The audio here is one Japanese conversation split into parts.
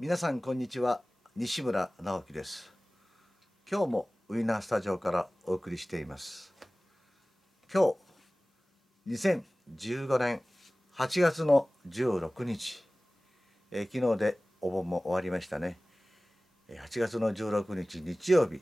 皆さんこんにちは。西村直樹です。今日もウィナースタジオからお送りしています。今日2015年8月の16日、えー、昨日でお盆も終わりましたね。8月の16日日曜日。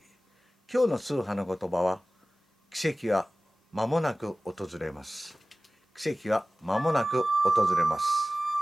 今日の通販の言葉は奇跡は間もなく訪れます。奇跡は間もなく訪れます。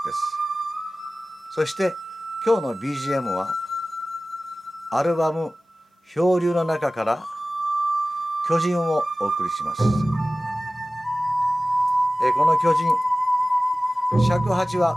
です。そして今日の BGM はアルバム「漂流」の中から「巨人」をお送りします。えこの巨人尺八は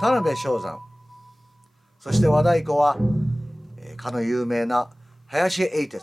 田辺正山。そして和太鼓は、えかの有名な林英哲、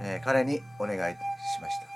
え彼にお願いしました。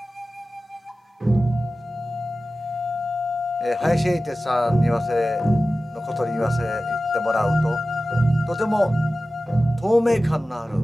えー、林英哲さんに言わせのことに言わせ言ってもらうととても透明感のある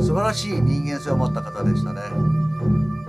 素晴らしい人間性を持った方でしたね。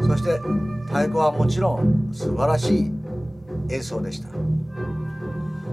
そして太鼓はもちろん素晴らしい演奏でした。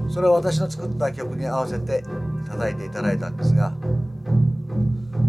それを私の作った曲に合わせて叩いていただいたんですが、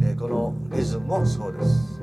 え、このリズムもそうです。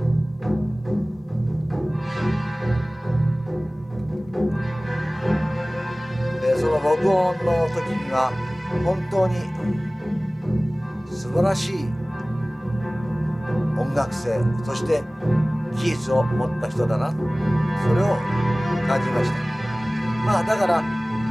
録音の時には本当に素晴らしい音楽性そして技術を持った人だなそれを感じました。まあだから、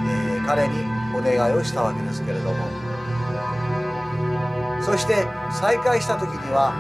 えー、彼にお願いをしたわけですけれども。そして再会した時には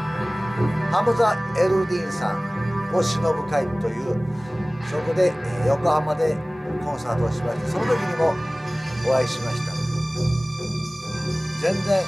ハムザ・エルディンさんを忍ぶ会というそこで、えー、横浜でコンサートをしましてその時にもお会いしました。全然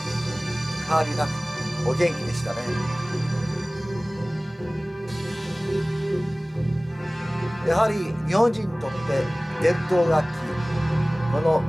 変わりなくお元気でしたね。やはり日本人にとって伝統楽器この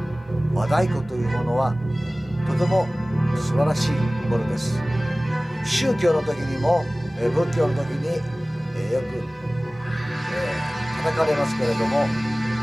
和太鼓というものはとても素晴らしいものです。宗教の時にも仏教の時によく、え、叩かれますけれども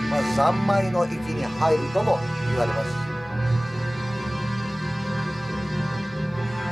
まあ、三枚の域に入るとも言われます。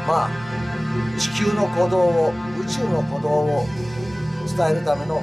まあ地球の鼓動を宇宙の鼓動を伝えるための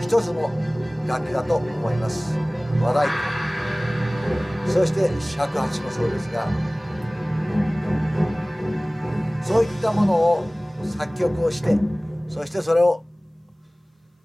一つの楽器だと思います。和太鼓そして尺八もそうですがそういったものを作曲をしてそしてそれを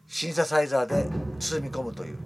シンセサイザーで包み込むという。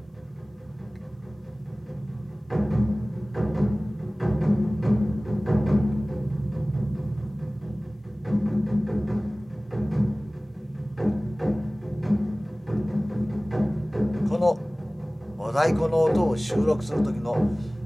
太鼓の音を収録する時の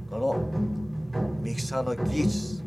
このミキサーの技術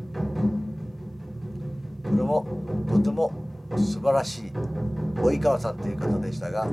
これもとても素晴らしい及川さんという方でしたが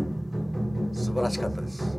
素晴らしかったです。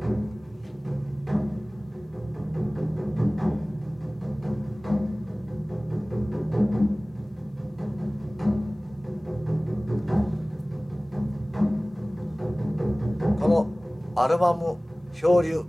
このアルバム「漂流」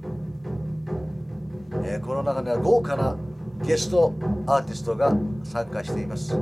え、この中には豪華なゲストアーティストが参加しています、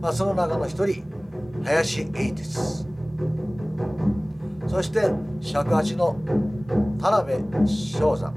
まあ、その中の一人林エイティスそして尺八の田辺翔さん、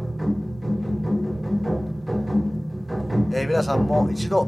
えー、皆さんも一度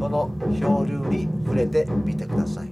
この漂流に触れてみてください。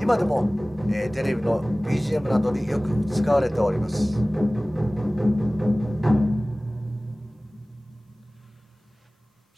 今でも、えー、テレビの BGM などによく使われております。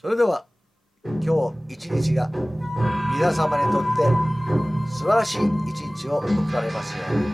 それでは今日一日が皆様にとって素晴らしい一日を送られますように。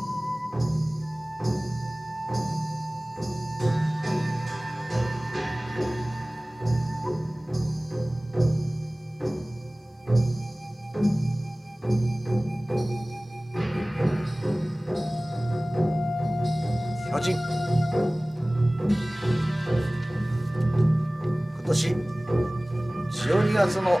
12月の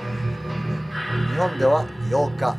日本では8日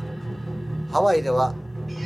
ハワイでは12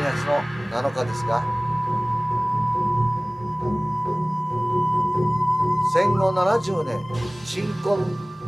月の7日ですが戦後70年鎮魂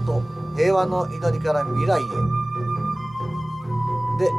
と平和の祈りから未来へ。で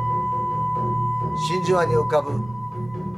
真珠湾に浮かぶ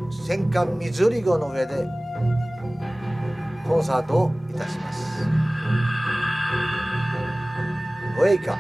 戦艦ミズーリ号の上でコンサートをいたします。護衛歌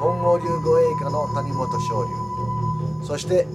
金剛流護衛歌の谷本昇龍。そして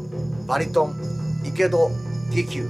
バリトン池戸義久。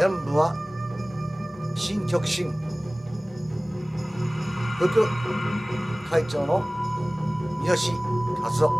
演舞は新極真。副会長の三好和夫。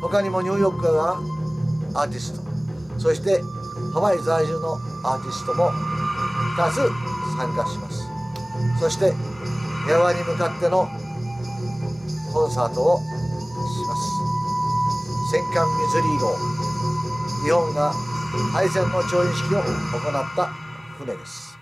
他にもニューヨークからアーティスト。そしてハワイ在住のアーティストも多数参加します。そして平和に向かってのコンサートをします。戦艦ミズリー号日本が敗戦の調印式を行った船です。